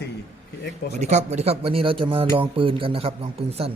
สี่ PX สวัสดีครับสวัสดีครับ วันนี้เราจะมาลองปืนกันนะครับ ลองปืนสั้น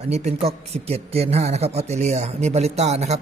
อันนี้เป็นก๊อก 17 Gen 5นะครับ ออสเตรเลียอันนี้บาริต้านะครับ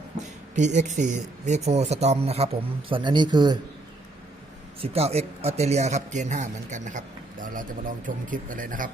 PX4 PX4 Storm นะครับผม ส่วนอันนี้คือ 19X ออสเตรเลียครับ Gen 5เหมือนกันนะครับ เดี๋ยวเราจะมาลองชมคลิปกันเลยนะครับ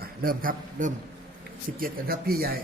อะเริ่มครับ เริ่ม 17 กันครับ พี่ใหญ่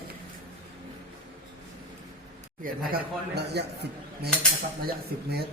เปลี่ยนนะครับ ระยะ 10 เมตรนะครับ ระยะ 10 เมตร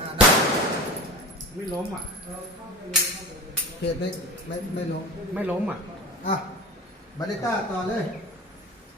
อ่าได้ ไม่ล้มอะ เพจไม่ไม่ไม่ลงไม่ล้มอะ อะบาริต้าต่อเลย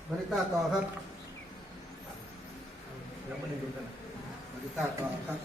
บาริต้าต่อครับแล้วมาดูกันบาริต้าต่อครับ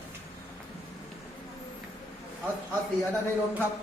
เอาเอาสีอันนั้นให้ลงครับ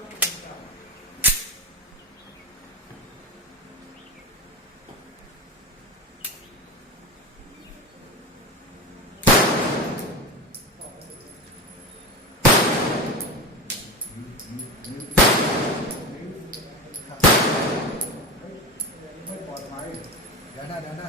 เดี๋ยวนะเดี๋ยวนะ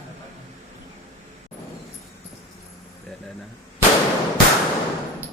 เดี๋ยวเดี๋ยวนะ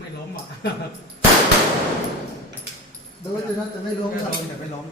ไม่ล้มอะดูสินะจะไม่ลงไม่ครับล้มแต่ไม่ล้ม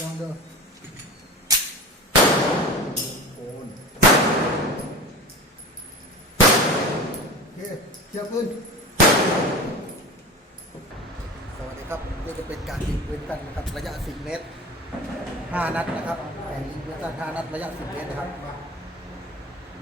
ลองดูโคนโอเคเชียร์ปืนสวัสดีครับนี่จะ เป็นกันนะครับระยะ 10 เมตร 5 นัดนะครับแข่งยิงปืนกัน5นัดระยะ 10 เมตรนะครับ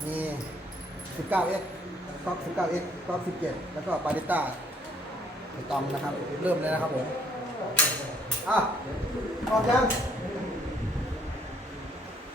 มี 19x ท็อป 19x ท็อป17 แล้วก็ปาริต้าตอมนะครับ เริ่มเลยนะครับผม อะ ออกยัง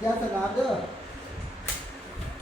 ยาสนามเด้อ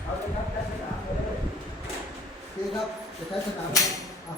เอาเลยครับยาสนามเลยโอเครับ จะใช้สนามอะ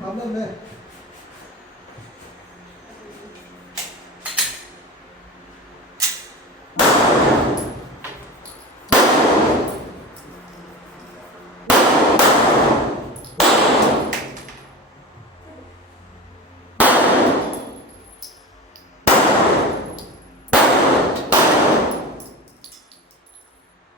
เอาเริ่มเลย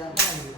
ยังได้อยู่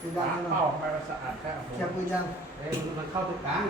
ปืนยังล้างยังเป้าไปมันสะอาดแค่โอ้โหเชียร์ปืนยังเอ้ยมันเข้าตรงกลาง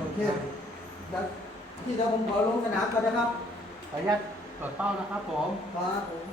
โอเคเดี๋ยวที่เราผมขอลงสนามก่อนนะครับขออนุญาตตรวจเป้านะครับผม ครับผม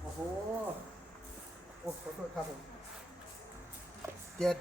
โอ้โหโอ้ขอโทษครับผมเจ็ด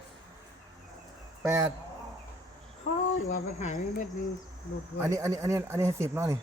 แปดเฮ้ยว่ามันหายเม็ดนึง หลุดอันนี้อันนี้อันนี้อันนี้สิบเนาะนี่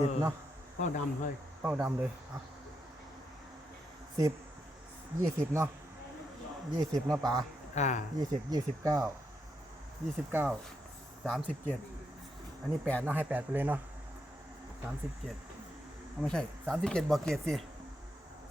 สิบเนาะ เป้าดำเฮ้ยเป้าดำเลยเอาสิบยี่สิบเนาะยี่สิบเนาะป๋าอ่ายี่สิบยี่สิบเก้ายี่สิบเก้าสามสิบเจ็ดอันนี้แปดเนาะให้แปดไปเลยเนาะสามสิบเจ็ดไม่ใช่สามสิบเจ็ดบวกเจ็ดสิ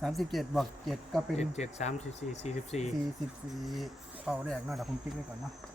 สามสิบเจ็ดบวกเจ็ดก็เป็นเจ็ดเจ็ดสามสี่สี่สี่สิบสี่สี่สิบสี่เป้าแรกเนาะเดี๋ยวผมติ๊กไว้ก่อนเนาะโอ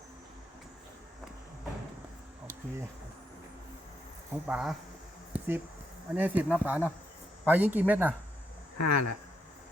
เคของป๋าสิบอันนี้สิบเนาะป๋าเนาะป๋ายิงกี่เม็ดน่ะห้าน่ะ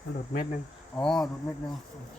มันหลุดเม็ดนึงอ๋อดูดเม็ดหนึงโอเค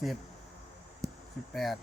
สิบสิบแปด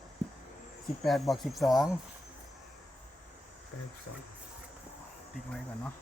สิบแปดบวกสิบสองแปดสองติ๊กไว้ก่อนเนาะ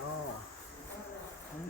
อ๋อ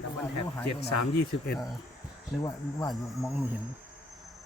ดับเบิลแท็บหายเจ็ดไปไหนสามยี่สิบเอ็ดเออนึกว่านึกว่าอยู่มองไม่เห็น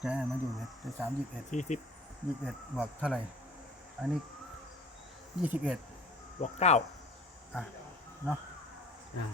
ใช่มันอยู่เนี่ยเจ็ดสามยี่สิบเอ็ดสี่สิบยี่สิบเอ็ดบวกเท่าไหร่ อันนี้ยี่สิบเอ็ดบวกเก้าอะเนาะอ่า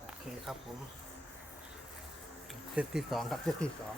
โอเคครับผมเซตที่สองครับเซตที่สอง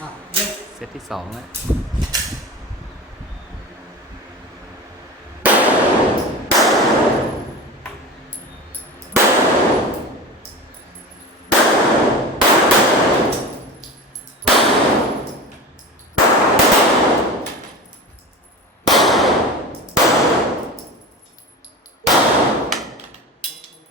อะเริ่มเซตที่สองแล้ว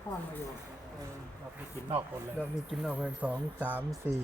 ซ่ อนมาอยู่เออเราไปกินนอกคนเลยเรามีกินออกไปสองสามสี่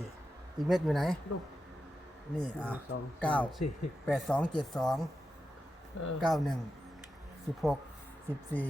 อีกเม็ดอยู่ไหน ลูกนี่อะสองเก้าสี่แปดสองเจ็ดสองเออเก้าหนึ่งสิบหกสิบสี่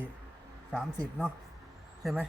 สามสิบเนาะใช่ไหม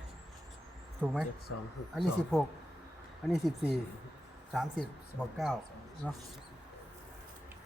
ถูกไหมเจ็ดสองหกอันนี้สิบหกอันนี้สิบสี่สามสิบบวกเก้าเนาะ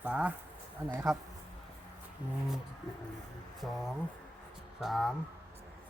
ป๋าอันไหนครับหนึ่งสองสาม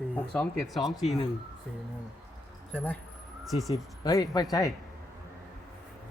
สี่หกสองเจ็ดสองสี่หนึ่งสี่หนึ่งใช่ไหมสี่สิบเฮ้ยไม่ใช่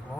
อ๋อ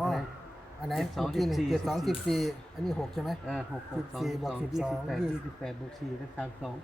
อันไหนเจ็ดสองเมื่กี้นี่สิบสี่เจ็ดสองสิบสี่อันนี้หกใช่ไหมเออหกหกสองสิบสี่บวกสองสิบยี่สอสิงบแปดยี่ยี่สิบแปดบวกสี่ได้สามสอง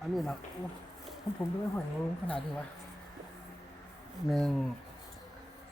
อันนี้นะโอ้ผมผมดูไม่หอยงงขนาดนี้วะหนึ่ง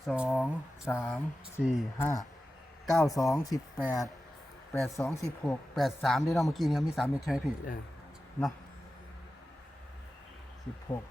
สองสามสี่ห้าเก้าสองสิบแปด แปดสองสิบหกแปดสามที่เราเมื่อกี้เนี่ยมีสามเม็ดใช่ไหมพี่เออเนาะสิบหก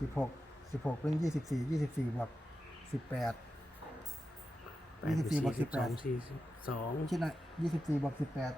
สิบหกสิบหกเป็นยี่สิบสี่ยี่สิบสี่บวกสิบแปดยี่สิบสี่บวกสิบแปดสี่สิบสองคิดหน่อยยี่สิบสี่บวกสิบแปด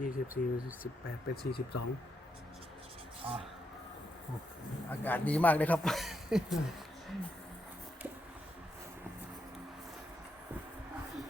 ยี่สิบสี่สิบแปดเป็นสี่สิบสองอะอากาศดีมากเลยครับ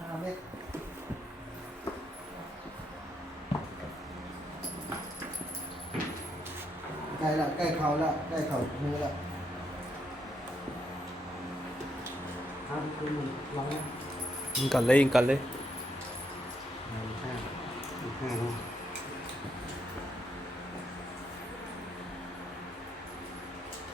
ห้าเมตร ใกล้ละใกล้เขาละใกล้เขามือละห้าคือหนึ่งลองนะยิงก่อนเลยยิงก่อนเลยหนึ่งห้าหนึ่งห้าเนาะ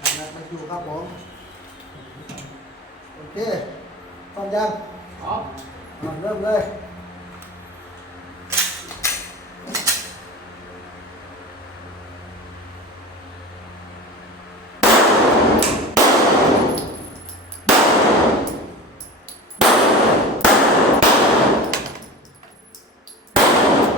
ทำงานมาอยู่ครับผมโอเคพร้อมยังอ๋ออะเริ่มเลย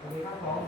สวัสดีครับผม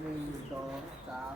หนึ่งสองสาม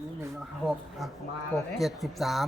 นี่หนึ่งหกอะหกเจ็ดสิบสาม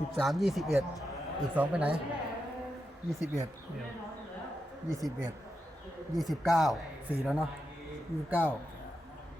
สิบสามยี่สิบเอ็ดอีกสองไปไหนยี่สิบเอ็ดยี่สิบเอ็ดยี่สิบเก้าสี่แล้วเนาะยี่สิบเก้า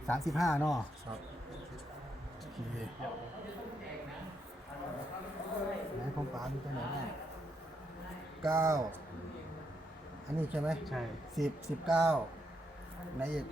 สามสิบห้าเนาะครับโอเคไหนของป๋ามีตัวไหนบ้าง เก้าอันนี้ใช่ไหมใช่สิบสิบเก้าไหนอีก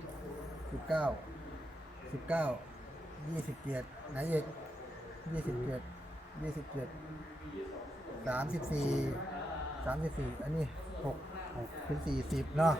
สิบเก้าสิบเก้ายี่สิบเจ็ดไหนอีกยี่สิบเจ็ดยี่สิบเจ็ดสามสิบสี่สามสิบสี่อันนี้หกหกเป็นสี่สิบเนาะ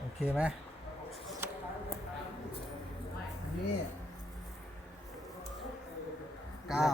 โอเคไหมอันนี้เก้า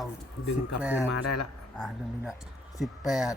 ดึงกลับคืนมาได้ละอะดึงดึงละ สิบแปด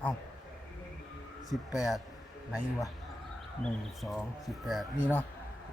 เอ้าสิบแปดไหนอยู่วะหนึ่งสองสิบแปดนี่เนาะ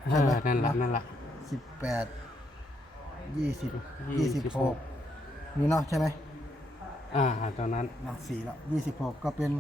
เออนั่นละนั่นละสิบแปดยี่สิบยี่ยี่สิสิบบหหกกนี่เนาะใช่ไหมอ่าตอนนั้นเนาะสี่แล้วยี่สิบหกก็เป็น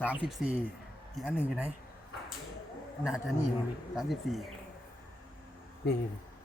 สามสิบสี่อีกอันหนึ่งอยู่ไหนน่าจะนี่สามสิบสี่นี่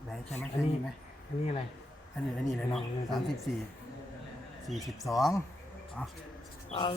ไหนใช่ไหมอันนี้ใช่ไหมอันนี้อะไรอันนี้อันนี้เลยเนาะอืมสามสิบสี่ สี่สิบสองอะ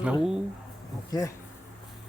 โอ้โอเค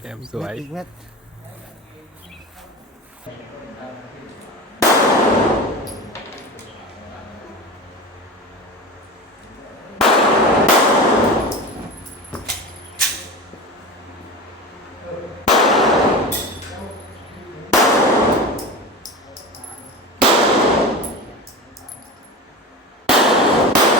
แต้มสวย อีกเม็ด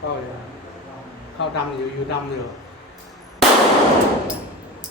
เข้าเข้าดำอยู่อยู่ดำอยู่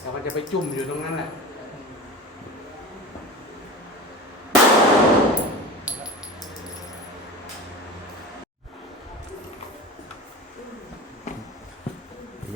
แต่มันจะไปจุ่มอยู่ตรงนั้นแหละ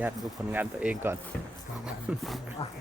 ญาติดูผลงานตัวเองก่อน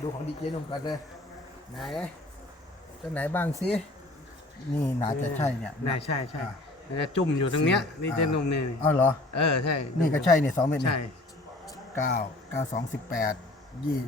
ดูของดีเจหนุ่มก่อนเลย ไหนตัวไหนบ้างสิ นี่น่าจะใช่เนี่ย น่าใช่ใช่ จะจุ่มอยู่ตรงเนี้ยนี่เจนมเนี่ยอ๋อเหรอ เออใช่นี่ก็ใช่เนี่ยสองเม็ดนี่ใช่ เก้าเก้าสองสิบแปดยี่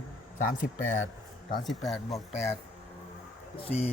สามสิบแปดสามสิบแปดบวกแปดสี่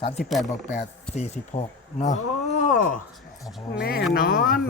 สามสิบแปดบวกแปดสี่สิบหกเนาะโอ้โอ้โหแน่นอน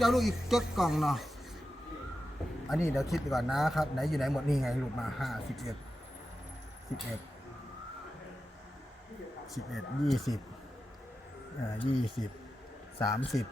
จะเอาลูกอีกเจ็ดกล่องเนาะอันนี้เดี๋ยวคิดก่อนนะครับ ไหนอยู่ไหนหมดนี่ไงหลุดมาห้าสิบเอ็ดสิบเอ็ดสิบเอ็ดยี่สิบเอ่อ ยี่สิบสามสิบ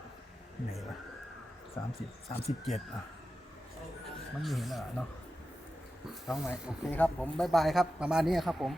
ไหนวะสามสิบสามสิบเจ็ดอะ มันไม่เห็นแล้วอะเนาะท้องไหมโอเคครับผมบายบายครับ ประมาณนี้ครับผม